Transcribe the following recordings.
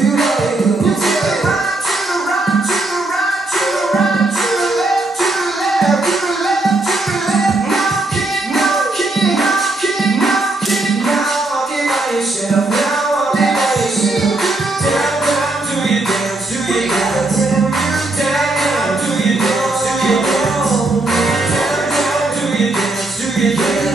see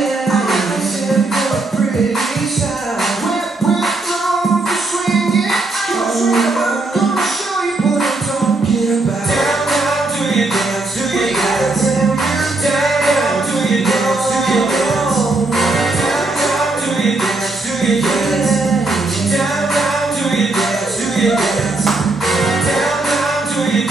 yeah.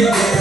Yeah.